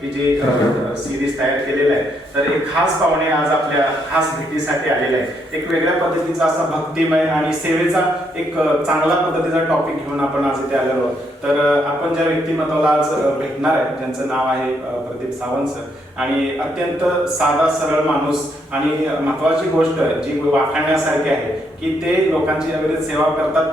अ, आपण सिरीज तयार केलेला आहे. तर एक खास पाहुणे आज आपल्या खास भेटीसाठी आलेले आहे. एक वेगळ्या पद्धतीचा असा भक्तिमय आणि सेवेचा एक चांगला पद्धतीचा टॉपिक घेऊन आपण आज इथे आलेलो आहोत. तर आपण ज्या व्यक्तिमत्वाला आज भेटणार आहे ज्यांचं नाव आहे प्रदीप सावंत सर आणि अत्यंत साधा सरळ माणूस आणि महत्वाची गोष्ट जी वाखाणण्यासारखी आहे की ते लोकांची वगैरे सेवा करतात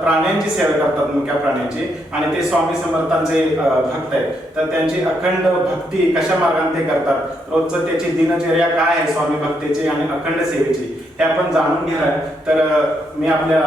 प्राण्यांची सेवा करतात मुख्या प्राण्यांची आणि ते स्वामी समर्थांचे भक्त आहेत. तर त्यांची अखंड भक्ती कशा मार्गाने ते करतात रोजचं त्याची दिनचर्या काय आहे स्वामी भक्तीची आणि अखंड सेवेची हे आपण जाणून घेणार तर मी आपल्या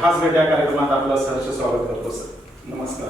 खास भेट या कार्यक्रमात आपलं सहर्ष स्वागत करतो सर. नमस्कार.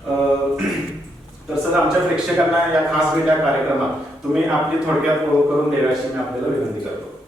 तर सर आमच्या प्रेक्षकांना या खास भेट या कार्यक्रमात तुम्ही आपली थोडक्यात ओळख करून देण्याची मी आपल्याला विनंती करतो.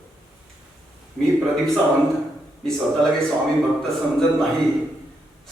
मी प्रदीप सावंत. मी स्वतःला काही स्वामी भक्त समजत नाही.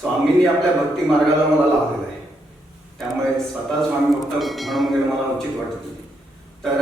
स्वामींनी आपल्या भक्ती मार्गाला मला लावलेला आहे. त्यामुळे स्वतः स्वामी भक्त म्हणून मला उचित वाटत नाही. तर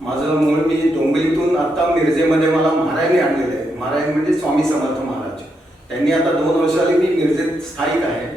माझं मूळ मी डोंबिवलीतून आत्ता मिरजेमध्ये मला महाराजांनी आणलेलं आहे. महाराज म्हणजे स्वामी समर्थ महाराज. त्यांनी आता दोन वर्षाली मी मिरजेत स्थायिक आहे.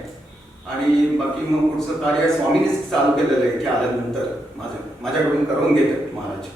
आणि बाकी मग पुढचं कार्य स्वामींनीच चालू केलेलं आहे इथे आल्यानंतर माझं माझ्याकडून करून घेत आहेत महाराज.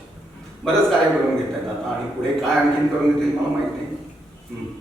बरंच कार्य करून घेत आहेत आता. आणि पुढे काय आणखीन करून घेतील मला माहिती नाही.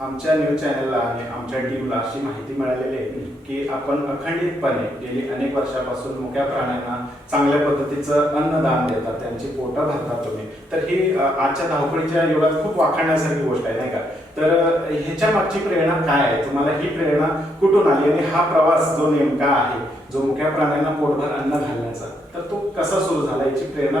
आमच्या न्यूज चॅनलला आणि आमच्या टीमला अशी माहिती मिळालेली आहे की आपण अखंडितपणे गेली अनेक वर्षापासून मुक्या प्राण्यांना चांगल्या पद्धतीचं अन्नदान देतात त्यांची पोटं भरतात तुम्ही. तर ही आजच्या धावपळीच्या युगात खूप वाखाणण्यासारखी गोष्ट आहे नाही का? तर ह्याच्या मागची प्रेरणा काय आहे? तुम्हाला ही प्रेरणा कुठून आली आणि हा प्रवास जो नेमका आहे जो मुक्या प्राण्यांना पोटभर अन्न घालण्याचा तर तो कसा सुरू झाला? याची प्रेरणा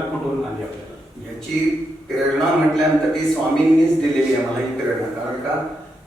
कुठून आली आपल्याला? याची प्रेरणा म्हटल्यानंतर ती स्वामींनीच दिलेली आहे मला ही प्रेरणा. कारण का?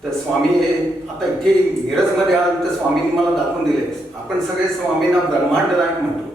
तर स्वामी हे आता इथे मिरजमध्ये आलं तर स्वामींनी मला दाखवून दिले. आपण सगळे स्वामींना ब्रह्मांड नायक म्हणतो.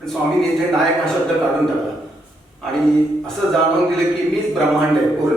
पण स्वामींनी इथे नायक हा शब्द काढून टाकला. आणि असं जाणवून दिलं की मीच ब्रह्मांड आहे पूर्ण.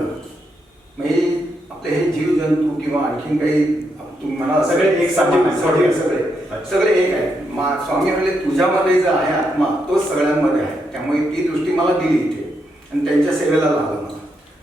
म्हणजे आपले हे जीव जंतू किंवा आणखीन काही तुम्ही म्हणाल सगळे एक सामान्य आहे. सगळे सगळे एक आहे. मा- स्वामी म्हणले तुझ्यामध्ये जो आहे आत्मा तो सगळ्यांमध्ये आहे. त्यामुळे ती दृष्टी मला दिली इथे. आणि त्यांच्या सेवेला लागलं मला.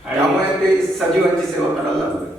आणि- त्यामुळे ते सजीवांची सेवा करायला लागले.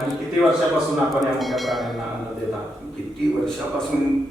आणि किती वर्षापासून आपण या मोठ्या प्राण्यांना अन्न देता किती वर्षापासून?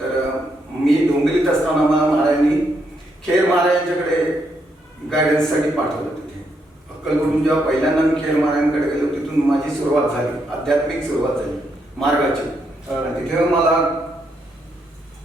तर मी डोंगरीत असताना मला महाराजांनी खेर महाराजांच्याकडे गायडन्ससाठी पाठवलं तिथे. अक्कलकडून जेव्हा पहिल्यांदा मी खेर महाराजांकडे गेलो तिथून माझी सुरुवात झाली. आध्यात्मिक सुरुवात झाली मार्गाची. तिथे मला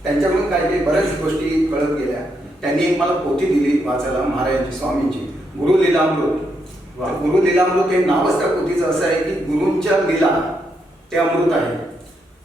त्यांच्याकडून काही काही बऱ्याच गोष्टी कळत गेल्या. त्यांनी एक मला पोथी दिली वाचायला महाराजांची स्वामींची. गुरु लीलामृत गुरु लीलामृत हे नावच त्या पोथीचं असं आहे की गुरूंच्या लीला ते अमृत आहे.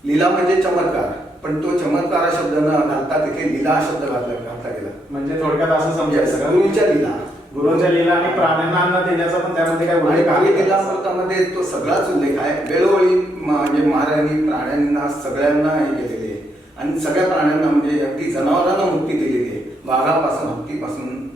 लीला म्हणजे चमत्कार पण तो चमत्कार शब्द न घालता तिथे लीला शब्द घातला घातला गेला. म्हणजे थोडक्यात असं समजायचं गुरूंच्या लीला. गुरुंच्या लीला आणि प्राण्यांना अन्न देण्याचा पण त्यामध्ये काय उल्लेख आहे? लीलामृतामध्ये तो सगळाच उल्लेख आहे. वेळोवेळी म्हणजे महाराजांनी प्राण्यांना सगळ्यांना हे केलेले आहे. आणि सगळ्या प्राण्यांना म्हणजे अगदी जनावरांना मुक्ती दिलेली आहे. वाघापासून हत्तीपासून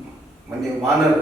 म्हणजे वानर.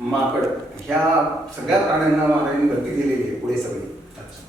माकड ह्या सगळ्या प्राण्यांना महाराजांनी गती दिलेली आहे पुढे सगळी.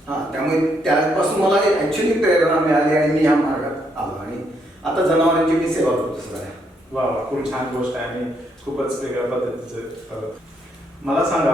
हां हा त्यामुळे त्यापासून मला ऍक्च्युली प्रेरणा मिळाली आणि मी ह्या मार्गात आलो. आणि आता जनावरांची मी सेवा करतो सगळ्या. वा वा खूप छान गोष्ट आहे आणि खूपच वेगळ्या पद्धतीचं मला सांगा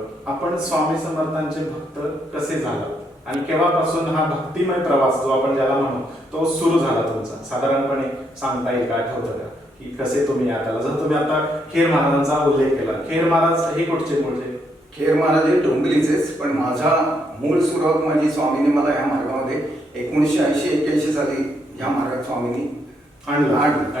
आपण स्वामी समर्थांचे भक्त कसे झाला? आणि केव्हापासून हा भक्तिमय प्रवास जो आपण ज्याला म्हणू तो सुरू झाला तुमचा? साधारणपणे सांगता येईल का आठवतं का? की कसे तुम्ही यात आला जर तुम्ही आता खेर महाराजांचा उल्लेख केला. खेर महाराज हे कुठचे मूळचे खेर महाराज हे डोंबिवलीचेच पण माझा मूळ सुरुवात माझी स्वामीने मला ह्या मार्गामध्ये एकोणीसशे ऐंशी एक्क्याऐंशी साली ह्या मार्गात स्वामींनी आणलं. आणलं.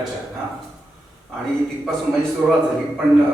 अच्छा. हा. आणि तिथपासून माझी सुरुवात झाली. पण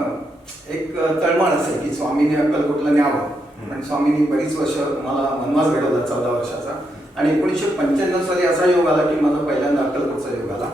एक तळमळ असेल की स्वामीने अक्कलकोटला न्यावं. पण स्वामींनी बरीच वर्ष मला वनवास घडवला चौदा वर्षाचा. आणि एकोणीसशे पंच्याण्णव साली असा योग आला की माझा पहिल्यांदा अक्कलकोटचा योग आला.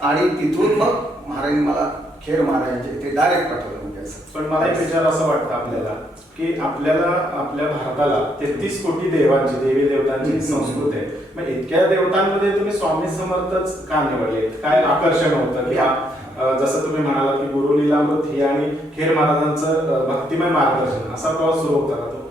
आणि तिथून मग महाराजांनी मला खेर महाराजांच्या इथे डायरेक्ट पाठवलं म्हणजे असं पण मला एक विचार असं वाटतं आपल्याला की आपल्याला आपल्या भारताला तेहतीस कोटी देवांची देवी देवतांची. संस्कृती आहे मग इतक्या देवतांमध्ये तुम्ही स्वामी समर्थच का निवडले काय आकर्षण होतं की हा, जसं तुम्ही म्हणाला की गुरु लीलामृत ही आणि खेर महाराजांचं भक्तिमय मार्गदर्शन असा प्रवास सुरू होता का तो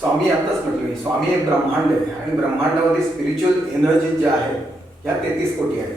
स्वामी आताच म्हटलं मी स्वामी हे ब्रह्मांड आहे आणि ब्रह्मांडामध्ये स्पिरिच्युअल एनर्जी ज्या आहेत ह्या तेहतीस कोटी आहेत.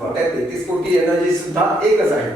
त्या तेहतीस कोटी एनर्जी सुद्धा एकच आहे.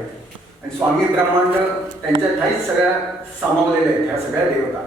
आणि स्वामी ब्रह्मांड त्यांच्या ठाईच सगळ्या सामावलेल्या आहेत ह्या सगळ्या देवता.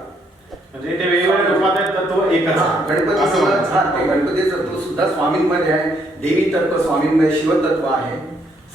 म्हणजे ते वेगवेगळ्या रूपात आहेत तर तो एकच. गणपती असं सुद्धा. हा, ते स्वामींमध्ये आहे. देवी तत्व स्वामींमध्ये शिवतत्व आहे.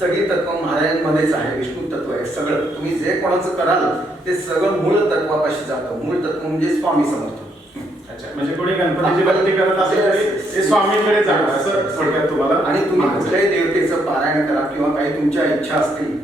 सगळी तत्व महाराजांमध्येच आहे विष्णू तत्व आहे सगळं. तुम्ही जे कोणाचं कराल ते सगळं मूळ तत्वापाशी जातं. मूळ तत्व म्हणजे स्वामी समर्थ. अच्छा म्हणजे कोणी गणपतीची भक्ती करत असेल तरी ते स्वामींकडे जाणार असं थोडक्यात तुम्हाला तुम्ही. कुठल्याही देवतेचं पारायण करा किंवा काही तुमच्या इच्छा असतील.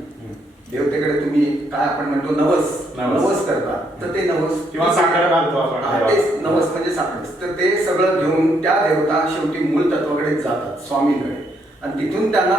देवतेकडे तुम्ही काय आपण म्हणतो नवस नवस. करता तर ते नवस किंवा साखर घालतो आपण नवस म्हणजे साखर तर ते सगळं घेऊन त्या देवता शेवटी मूळ तत्वाकडे जातात स्वामींकडे आणि तिथून त्यांना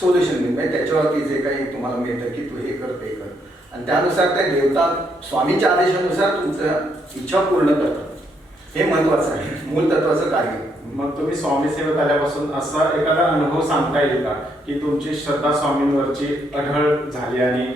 सोल्युशन मिळतं म्हणजे त्याच्यावरती जे काही तुम्हाला मिळतं की तू हे कर ते कर आणि त्यानुसार त्या देवता स्वामींच्या आदेशानुसार तुमचं इच्छा पूर्ण करतात हे महत्वाचं आहे मूळ तत्वाचं कार्य मग तुम्ही स्वामी सेवेत आल्यापासून असा एखादा अनुभव सांगता येईल का की तुमची श्रद्धा स्वामींवरची अढळ झाली आणि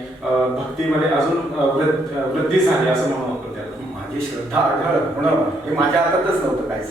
भक्तीमध्ये अजून वृद्ध- झाली असं म्हणू आपण त्याला माझी श्रद्धा आढळ होणं हे माझ्या हातातच नव्हतं काहीच.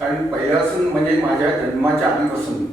कारण पहिल्यापासून म्हणजे माझ्या जन्माच्या आधीपासून.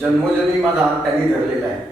जन्मोजन्मी माझा हात त्यांनी धरलेला आहे?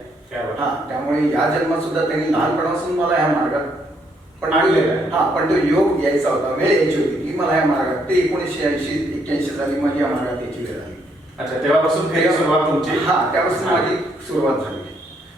हा त्यामुळे या जन्मात सुद्धा त्यांनी लहानपणापासून मला या मार्गात पण आणलेलं आहे. हा पण तो योग यायचा होता वेळ यायची होती की मला या मार्गात ते एकोणीसशे ऐंशी एक्क्याऐंशी साली माझी या मार्गात अच्छा तेव्हापासून खरी सुरुवात तुमची? हा त्यापासून. माझी सुरुवात झाली.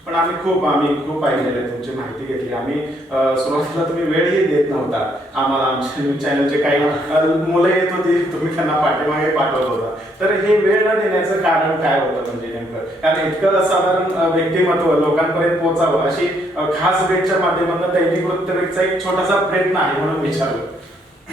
पण आम्ही खूप आम्ही खूप ऐकलेलं आहे तुमची माहिती घेतली. आम्ही अं, सुरुवातीला तुम्ही वेळही देत नव्हता. आम्हाला आमच्या न्यूज चॅनलचे काही अं, मुलं येत होती. तुम्ही त्यांना पाठीमागे पाठवत होता. तर हे वेळ न देण्याचं कारण काय होतं म्हणजे नेमकं? कारण इतकं साधारण अं, व्यक्तिमत्व लोकांपर्यंत पोहोचावं अशी अं, खास भेटच्या माध्यमातून दैनिक वृत्तवेधचा एक छोटासा प्रयत्न आहे म्हणून विचारलं.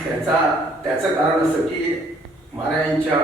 त्याचा त्याचं कारण असं की महाराजांच्या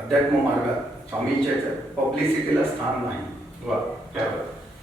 अध्यात्म मार्गात स्वामींच्या पब्लिसिटीला स्थान नाही. वा.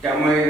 त्यामुळे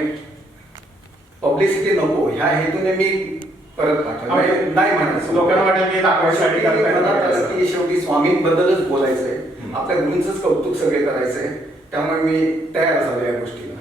पब्लिसिटी नको. ह्या हेतूने मी परत पाठवलं. म्हणजे नाही म्हणायचं लोकांना वाटेल की शेवटी स्वामींबद्दलच बोलायचंय. आपल्या गुरूंचंच कौतुक सगळे करायचंय. त्यामुळे मी तयार झालो या गोष्टीला.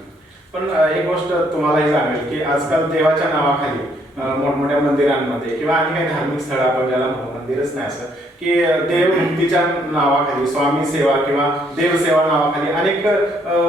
पण एक गोष्ट तुम्हालाही जाणवेल की आजकाल देवाच्या नावाखाली मोठमोठ्या मंदिरांमध्ये किंवा आणि काही धार्मिक स्थळ आपण ज्याला म्हणू मंदिरच नाही असं की देव देवभक्तीच्या नावाखाली स्वामी सेवा किंवा देवसेवा नावाखाली अनेक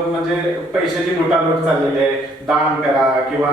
म्हणजे पैशाची लुटालूट चाललेली आहे. दान करा किंवा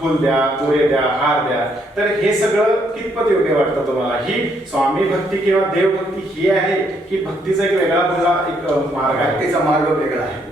फुल द्या पोरे द्या हार द्या. तर हे सगळं कितपत योग्य वाटतं तुम्हाला? ही स्वामी भक्ती किंवा देवभक्ती ही आहे की भक्तीचा एक वेगळा वेगळा एक मार्ग आहे? त्याचा मार्ग वेगळा आहे.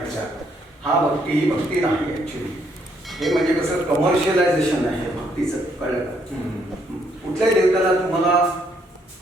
अच्छा. हा भक्ती ही भक्ती नाही ऍक्च्युली हे म्हणजे कसं कमर्शियलायझेशन आहे भक्तीचं कळलं का. कुठल्याही देवताला तुम्हाला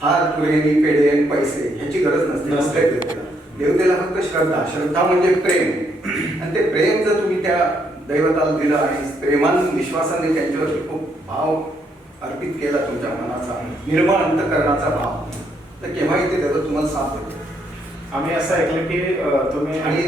हार तुरेनी पेढे पैसे ह्याची गरज नसते. कुठल्याही देवतेला. देवतेला फक्त श्रद्धा. श्रद्धा म्हणजे प्रेम. आणि ते प्रेम जर तुम्ही त्या दैवताला दिलं आणि प्रेमान विश्वासाने त्यांच्यावरती खूप भाव अर्पित केला तुमच्या मनाचा निर्मळ अंतकरणाचा भाव तर केव्हाही ते देव तुम्हाला साथ देते आम्ही असं ऐकलं की तुम्ही आणि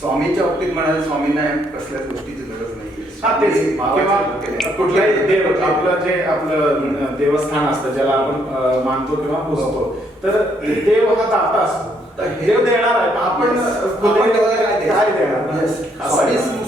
स्वामींच्या बाबतीत म्हणाल स्वामींना कसल्याच गोष्टीची गरज नाही. हा तेच किंवा कुठल्याही देव आपलं जे आपलं देवस्थान असतं ज्याला आपण मानतो किंवा पुजतो तर देव हा दाता असतो. तर हे- देव देणार आहे आपण काय देणार.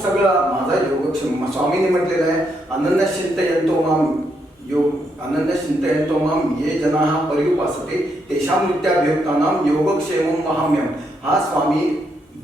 सगळं माझा योगक्षम स्वामीने म्हटलेलं आहे अनन्य चिंतयंतो माम योग अनन्य चिंतयंतो माम ये जनाः पर्युपासते तेषां नित्याभियुक्तानां योगक्षेमं महाम्यम हा स्वामी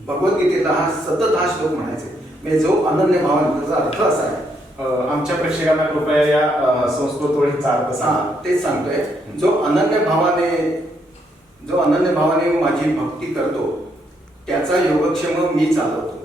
भगवद्गीतेला हा सतत हा श्लोक म्हणायचे. म्हणजे जो अनन्य भावाने त्याचा अर्थ असा आहे. आमच्या प्रेक्षकांना कृपया या संस्कृत ओळीचा अर्थ सांगा. हा तेच सांगतोय. जो अनन्य भावाने जो अनन्य भावाने माझी भक्ती करतो त्याचा योगक्षेम मी चालवतो.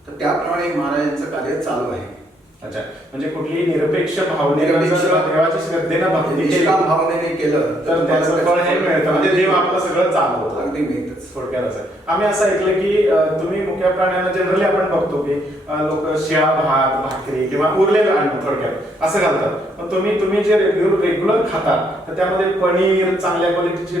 तर त्याप्रमाणे महाराजांचं कार्य चालू आहे. अच्छा. म्हणजे कुठलीही निरपेक्ष भावनेनं निरपेक्ष- जर देवाच्या श्रद्धेनं भक्ती केली निष्काम भावनेने केलं तर त्याचं फळ हे मिळतं. म्हणजे देव आपलं सगळं चालवतो. अगदी मिळतच. थोडक्यात असं. आम्ही असं ऐकलं की अ, तुम्ही मुख्य प्राण्यांना जनरली आपण बघतो की लोक शिळा भात भाकरी किंवा उरलेलं अन्न थोडक्यात असं घालतात. पण तुम्ही तुम्ही जे रेग्युलर खाता तर त्यामध्ये पनीर चांगल्या क्वालिटीची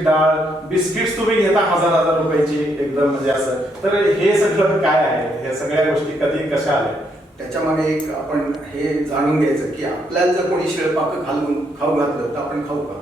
डाळ बिस्किट्स तुम्ही घेता हजार हजार रुपयाची एकदम म्हणजे असं. तर हे सगळं काय आहे? हे सगळ्या गोष्टी कधी कशा आल्या? त्याच्यामागे एक आपण हे जाणून घ्यायचं की आपल्याला जर कोणी शिळपाक घालून खाऊ घातलं तर आपण खाऊ का?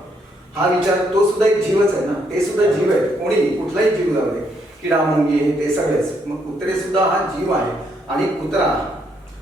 हा विचार तो सुद्धा एक जीवच आहे ना. ते सुद्धा जीव आहे कोणी कुठलाही जीव जाऊ दे. किडा मुंगी हे ते सगळेच. मग कुत्रे सुद्धा हा जीव आहे. आणि कुत्रा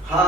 हा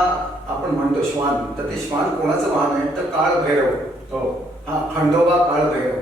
आपण म्हणतो श्वान. तर ते श्वान कोणाचं वाहन आहे? तर काळ भैरव हो. हा खंडोबा काळ भैरव.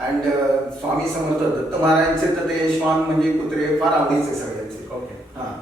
अँड स्वामी समर्थ दत्त महाराजांचे तर ते श्वान म्हणजे कुत्रे फार आवडीचे सगळ्यांचे. ओके. हा.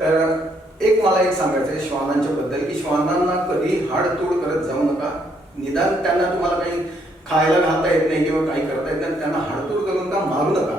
तर एक मला एक सांगायचं आहे श्वानांच्या बद्दल की श्वानांना कधी हाडतोड करत जाऊ नका. निदान त्यांना तुम्हाला काही खायला घालता येत नाही किंवा काही करता येत नाही त्यांना हाडतोड करून का मारू नका.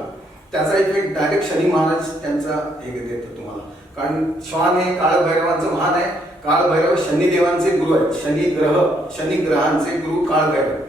त्याचा इफेक्ट डायरेक्ट शनी महाराज त्यांचा हे देतो तुम्हाला. कारण श्वान हे काळभैरवांचं महान आहे. काळभैरव शनिदेवांचे गुरु आहेत. शनी ग्रह शनी ग्रहांचे गुरु काळभैरव.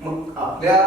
मग आपल्या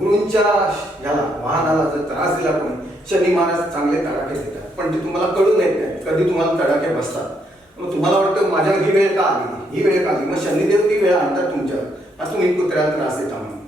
गुरूंच्या ह्याला वाहनाला जर त्रास दिला कोणी शनी महाराज चांगले तडाखे देतात. पण ते तुम्हाला कळून येत नाही. कधी तुम्हाला तडाखे बसतात. मग तुम्हाला वाटतं माझ्या ही वेळ का आली ही वेळ का आली मग शनिदेव ती वेळ आणतात तुमच्यावर. आज तुम्ही कुत्र्याला त्रास देता म्हणून.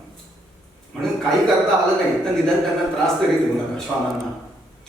म्हणून काही करता आलं नाही तर निदान त्यांना त्रास तरी देऊ नका श्वानांना.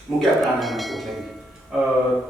मुक्या प्राण्यांना कुठल्याही.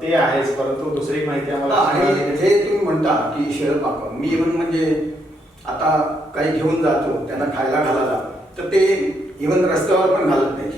ते आहेच परंतु दुसरी माहिती आम्हाला आणि. हे तुम्ही म्हणता की शेळ पाक मी इव्हन म्हणजे आता काही घेऊन जातो त्यांना खायला घालायला तर ते इव्हन रस्त्यावर पण घालत नाही.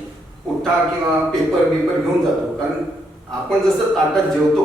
पुठ्ठा किंवा पेपर बिपर घेऊन जातो कारण आपण जसं ताटात जेवतो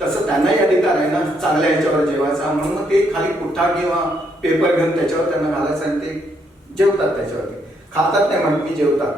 तसं त्यांनाही अधिकार आहे ना चांगल्या याच्यावर जेवायचा. म्हणून मग ते खाली कुठा किंवा पेपर घेऊन त्याच्यावर त्यांना घालायचं आणि ते जेवतात त्याच्यावरती. खातात नाही म्हणत मी जेवतात.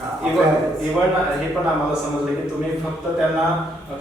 हा, इवन आपल्या- इवन हे पण आम्हाला समजलं की तुम्ही फक्त त्यांना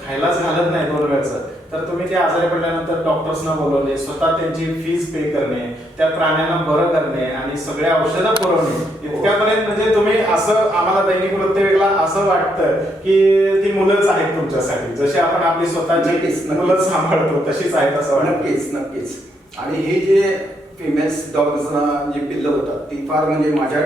खायलाच घालत नाही दोन वेळचं तर तुम्ही ते आजारी पडल्यानंतर डॉक्टर्सना बोलवणे स्वतः त्यांची फीज पे करणे त्या प्राण्यांना बरं करणे आणि सगळ्या औषधं पुरवणे. इतक्यापर्यंत म्हणजे तुम्ही असं आम्हाला दैनिक वृत्तीवेगला असं वाटतं की ती मुलंच आहेत तुमच्यासाठी. जशी आपण आपली स्वतःची. मुलं सांभाळतो तशीच आहेत असं नक्कीच नक्कीच. आणि हे जे फिमेल्स डॉग्सना जी पिल्लं होतात ती फार म्हणजे माझ्या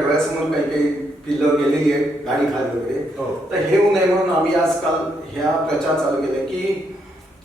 डोळ्यासमोर काही काही पिल्लं गेलेली आहेत गाडी खाली वगैरे. हो. तर हे होऊ नये म्हणून आम्ही आजकाल ह्या प्रचार चालू केले की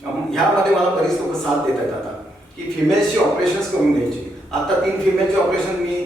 ह्यामध्ये मला बरीच लोक साथ देत आहेत आता. की फिमेल्सची ऑपरेशन्स करून घ्यायची. आता तीन फिमेलचे ऑपरेशन मी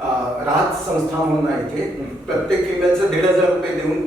राहत संस्था म्हणून आहे इथे. प्रत्येक फिमेलचं दीड हजार रुपये देऊन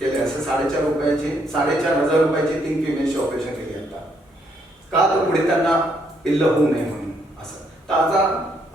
केले असं साडेचार रुपयाचे साडेचार हजार रुपयाचे तीन फिमेलचे ऑपरेशन केले आता. का तर पुढे त्यांना पिल्ल होऊ नये म्हणून असं. तर आता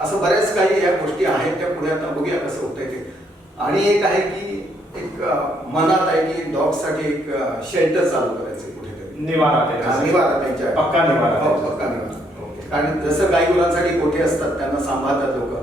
असं बऱ्याच काही या गोष्टी आहेत त्या पुढे आता बघूया कसं होतंय ते. आणि एक आहे की एक मनात आहे की डॉगसाठी एक शेल्टर चालू करायचं कुठेतरी निवारा हा. निवारा त्यांच्या पक्का निवारा हो. पक्का निवारा ओके. कारण जसं गाई गुरांसाठी कोठे असतात त्यांना सांभाळतात लोक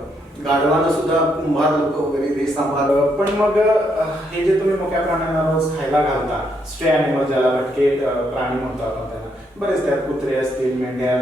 गाढवांना सुद्धा कुंभार लोक वगैरे ते सांभाळ पण मग हे जे तुम्ही मोठ्या प्राण्यांना रोज खायला घालता स्ट्रे अॅनिमल ज्याला भटके प्राणी म्हणतो आपण त्यांना बरेच त्यात कुत्रे असतील मेंढ्या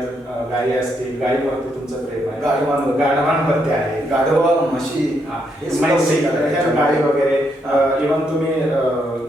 गायी असतील गायीवरती तुमचं प्रेम आहे. गाढवांवर. गाढवांवरती आहे. गाढवा म्हशी. करायचे. गायी वगैरे. इव्हन तुम्ही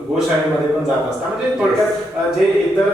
गोशाळेमध्ये पण जात असता. म्हणजे थोडक्यात जे इतर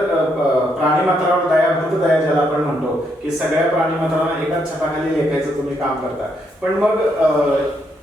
प्राणी मात्रावर दयाभूत दया ज्याला आपण म्हणतो की सगळ्या प्राणी मात्रांना एकाच छताखाली लेखायचं तुम्ही काम करता. पण मग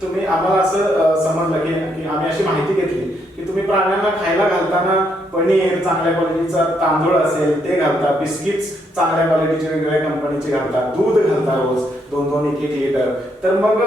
तुम्ही आम्हाला असं समजलं की आम्ही अशी माहिती घेतली की तुम्ही प्राण्यांना खायला घालताना पनीर चांगल्या क्वालिटीचा तांदूळ असेल ते घालता. बिस्किट्स चांगल्या क्वालिटीचे वेगवेगळ्या कंपनीचे घालता. दूध घालतात रोज दोन दोन एक एक लिटर. तर मग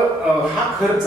हा खर्च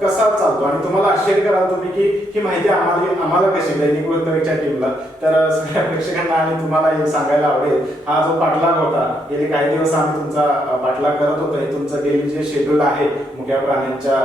कसा चालतो? आणि तुम्हाला आश्चर्य कराल तुम्ही की ही माहिती आम्हाला आम्हाला कशी दैनिक वृत्तवेच्या टीमला तर सगळ्या प्रेक्षकांना आणि तुम्हाला हे सांगायला आवडेल हा जो पाठलाग होता गेले काही दिवस आम्ही तुमचा पाठलाग करत होतो. हे तुमचं डेली जे शेड्यूल आहे मुक्या प्राण्यांच्या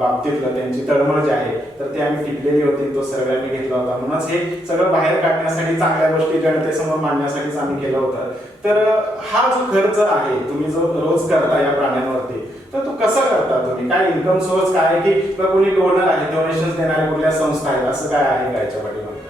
बाबतीतलं त्यांची तळमळ जी आहे तर ते आम्ही टिकलेली होती तो सर्वांनी घेतला होता. म्हणूनच हे सगळं बाहेर काढण्यासाठी चांगल्या गोष्टी जनतेसमोर मांडण्यासाठीच आम्ही केलं होतं. तर हा जो खर्च आहे तुम्ही जो रोज करता या प्राण्यांवरती तर तो कसा करता तुम्ही? काय इन्कम सोर्स काय आहे की कोणी डोनर आहे डोनेशन देणाऱ्या कुठल्या संस्था आहेत? असं काय आहे का याच्या पाठीमागे?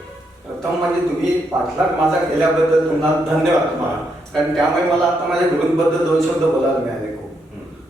प्रथम म्हणजे तुम्ही पाठलाग माझा केल्याबद्दल तुम्हाला धन्यवाद तुम्हाला. कारण त्यामुळे मला आता माझ्या गुरूंबद्दल दोन शब्द बोलायला मिळाले खूप.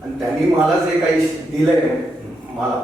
आणि त्यांनी मला जे काही दिलंय मला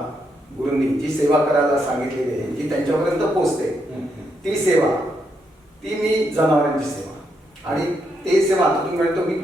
गुरूंनी जी सेवा करायला सांगितलेली आहे जी त्यांच्यापर्यंत पोचते ती सेवा ती मी जनावरांची सेवा. आणि ते सेवा आता तुम्ही म्हणतो मी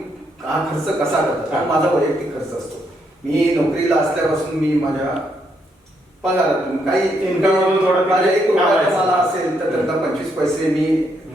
हा खर्च कसा करतो? हा माझा वैयक्तिक खर्च असतो. मी नोकरीला असल्यापासून मी माझ्या पगारातून काही माझ्या एक. मला असेल तर त्यातला पंचवीस पैसे मी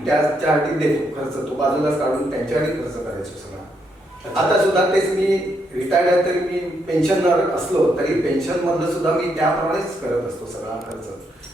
त्याच्यासाठी देतो खर्च. तो बाजूलाच काढून त्यांच्यासाठी खर्च करायचो. सगळा आता सुद्धा तेच मी रिटायर्ड आहे तरी मी पेन्शनर असलो तरी पेन्शन मधलं सुद्धा मी त्याप्रमाणेच करत असतो सगळा खर्च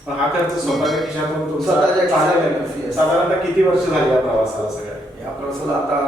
पण हा खर्च स्वतःच्या खिशातून तुमचा स्वतःच्या खिशातून, चाललेला आहे. yes. साधारणतः किती वर्ष झाली या प्रवासाला सगळ्या या प्रवासाला आता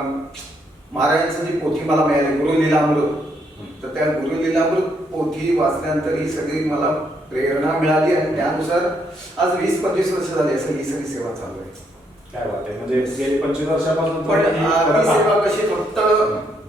महाराजांचं जी पोथी मला मिळाली गुरु लीलामृत तर त्या गुरु लीलामृत पोथी वाचल्यानंतर ही सगळी मला प्रेरणा मिळाली आणि त्यानुसार आज वीस पंचवीस वर्ष झाली असं ही सगळी सेवा चालू आहे काय वाटते म्हणजे गेली पंचवीस वर्षापासून पण तुम्ही ही आ, करत ती आहात. सेवा कशी फक्त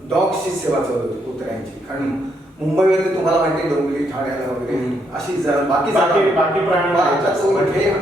डॉग्सची सेवा चालू होती कुत्र्यांची कारण मुंबईमध्ये तुम्हाला माहिती डोंबिवली ठाण्याला वगैरे. अशी बाकी बाकी- प्राणी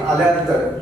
आल्यानंतर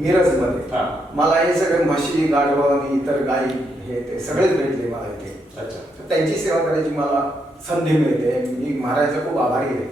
मिरज हा. मध्ये मला हे सगळे म्हशी गाढवं आणि इतर गायी हे ते सगळेच भेटले मला इथे. अच्छा. तर त्यांची सेवा करायची मला संधी मिळते. मी महाराजाचा खूप आभारी आहे.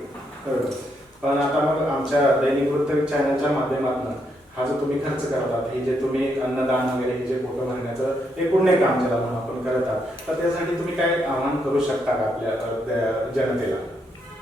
खरंच. पण आता मग आमच्या दैनिक वृत्त चॅनलच्या माध्यमातून हा जो तुम्ही खर्च करतात हे जे तुम्ही अन्नदान वगैरे हे जे फोटो भरण्याचं हे पुण्य काम ज्याला म्हणून आपण करत. आहात तर त्यासाठी तुम्ही काय आवाहन करू शकता का आपल्या जनतेला?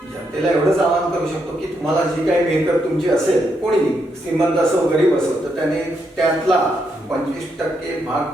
जनतेला एवढंच आवाहन करू शकतो की तुम्हाला जी काही मेहनत तुमची असेल कोणी श्रीमंत असो गरीब असो तर त्याने त्यातला पंचवीस टक्के भाग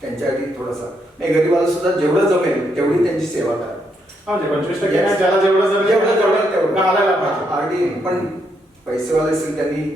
त्यांच्यासाठी थोडासा नाही गरीबाला सुद्धा जेवढं जमेल तेवढी त्यांची सेवा करा. म्हणजे पंचवीस टक्के ज्याला जेवढं जमेल जेवढं जमेल तेवढं घालायला पाहिजे. अगदी पण पैसेवाले असेल त्यांनी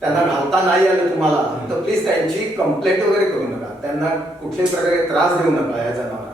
त्यांना घालता नाही आलं तुम्हाला तर प्लीज त्यांची कंप्लेंट वगैरे करू नका त्यांना कुठल्याही प्रकारे त्रास देऊ नका या जनावरांना.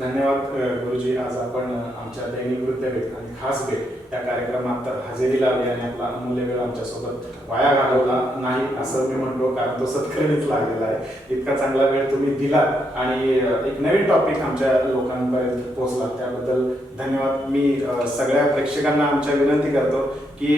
धन्यवाद गुरुजी. आज आपण आमच्या दैनिक वृत्त भेट आणि खास भेट त्या कार्यक्रमात हजेरी लावली आणि आपला अमूल्य वेळ आमच्यासोबत वाया घालवला नाही असं मी म्हणतो कारण तो सत्कर्मीच लागलेला आहे. इतका चांगला वेळ तुम्ही दिला आणि एक नवीन टॉपिक आमच्या लोकांपर्यंत पोहोचला. त्याबद्दल धन्यवाद. मी सगळ्या प्रेक्षकांना आमच्या विनंती करतो की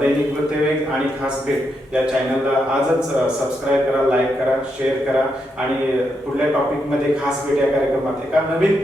दैनिक वृत्तवेग आणि खास भेट या चॅनलला आजच सबस्क्राईब करा लाईक करा शेअर करा आणि पुढल्या टॉपिकमध्ये खास भेट या कार्यक्रमात एका नवीन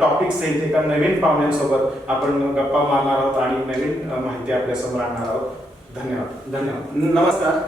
टॉपिक सहित एका नवीन पाहुण्यांसोबत आपण गप्पा मारणार आहोत. आणि नवीन माहिती आपल्यासमोर आणणार आहोत. धन्यवाद. धन्यवाद. नमस्कार.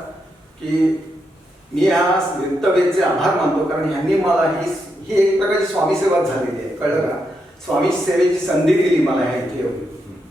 की मी या वृत्तवेदचे आभार मानतो कारण ह्यांनी मला ही ही एक प्रकारची स्वामी सेवा झालेली आहे. कळलं का? स्वामी सेवेची संधी दिली मला ह्या इथे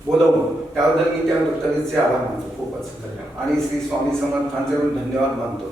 बोलवून. त्याबद्दल मी त्या वृत्तवेदचे आभार मानतो. खूपच धन्यवाद. आणि श्री स्वामी समर्थांचे धन्यवाद मानतो.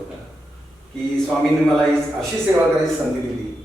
की स्वामींनी मला ही अशी सेवा करायची संधी दिली.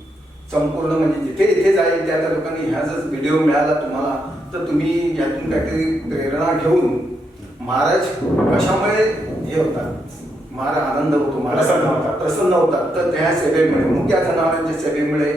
संपूर्ण म्हणजे जिथे जिथे जाईल त्या त्या लोकांनी ह्याच व्हिडिओ मिळाला तुम्हाला तर तुम्ही यातून काहीतरी प्रेरणा घेऊन महाराज कशामुळे हे होतात? महाराज आनंद होतो महाराज प्रसन्न होतात. प्रसन्न होतात. तर त्या सेवेमुळे मुक्या जनावरांच्या सेवेमुळे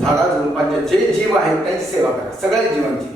झाडा झुडपांच्या जे जीव आहेत त्यांची सेवा करा सगळ्या जीवांची.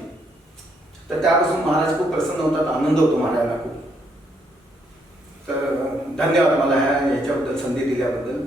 तर त्यापासून महाराज खूप प्रसन्न होतात आनंद होतो महाराजांना खूप. तर धन्यवाद मला ह्या याच्याबद्दल संधी दिल्याबद्दल.